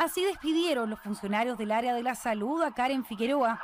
Así despidieron los funcionarios del área de la salud a Karen Figueroa.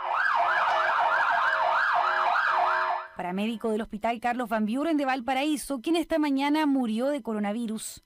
Paramédico del Hospital Carlos Van Buren de Valparaíso, quien esta mañana murió de coronavirus.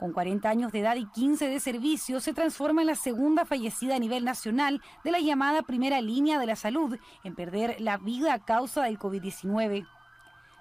Con 40 años de edad y 15 de servicio, se transforma en la segunda fallecida a nivel nacional de la llamada primera línea de la salud en perder la vida a causa del COVID-19.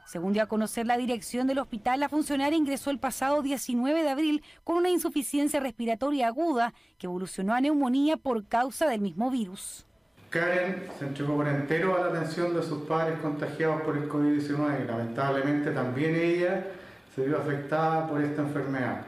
Según dio a conocer la dirección del hospital, la funcionaria ingresó el pasado 19 de abril con una insuficiencia respiratoria aguda que evolucionó a neumonía por causa del mismo virus. Karen se entregó por entero a la atención de sus padres contagiados por el COVID-19 y lamentablemente también ella se vio afectada por esta enfermedad.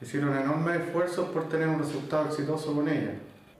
Hicieron enormes esfuerzos por tener un resultado exitoso con ella.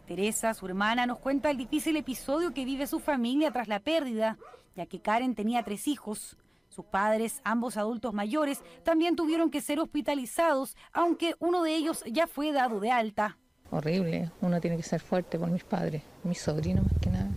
Teresa, su hermana, nos cuenta el difícil episodio que vive su familia tras la pérdida, ya que Karen tenía tres hijos. Sus padres, ambos adultos mayores, también tuvieron que ser hospitalizados, aunque uno de ellos ya fue dado de alta. Horrible, uno tiene que ser fuerte por mis padres, mis sobrinos más que nada.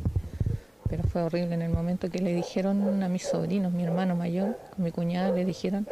Pero fue horrible en el momento que le dijeron a mis sobrinos, mi hermano mayor, con mi cuñada, le dijeron,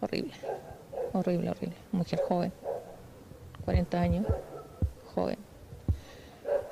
horrible, horrible, horrible. Mujer joven, 40 años, joven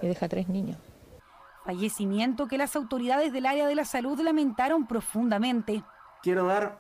y deja tres niños. Fallecimiento que las autoridades del área de la salud lamentaron profundamente. Quiero dar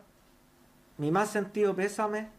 mi más sentido pésame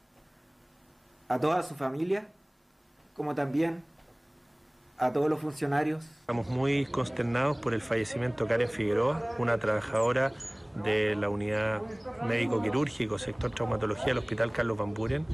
a toda su familia, como también a todos los funcionarios. Estamos muy consternados por el fallecimiento de Karen Figueroa, una trabajadora de la unidad médico-quirúrgico, sector traumatología del Hospital Carlos Van Buren,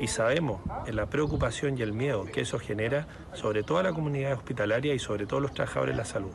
y sabemos la preocupación y el miedo que eso genera sobre toda la comunidad hospitalaria y sobre todos los trabajadores de la salud.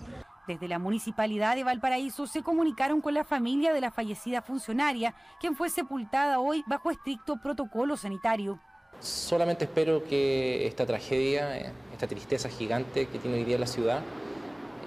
Desde la Municipalidad de Valparaíso se comunicaron con la familia de la fallecida funcionaria, quien fue sepultada hoy bajo estricto protocolo sanitario. Solamente espero que esta tragedia, eh, esta tristeza gigante que tiene hoy día la ciudad,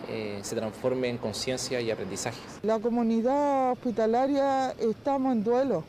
eh, se transforme en conciencia y aprendizajes. La comunidad hospitalaria estamos en duelo.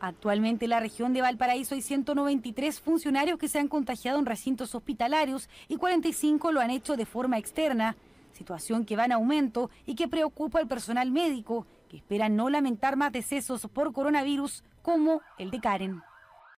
Actualmente en la región de Valparaíso hay 193 funcionarios que se han contagiado en recintos hospitalarios y 45 lo han hecho de forma externa, situación que va en aumento y que preocupa al personal médico, que espera no lamentar más decesos por coronavirus como el de Karen.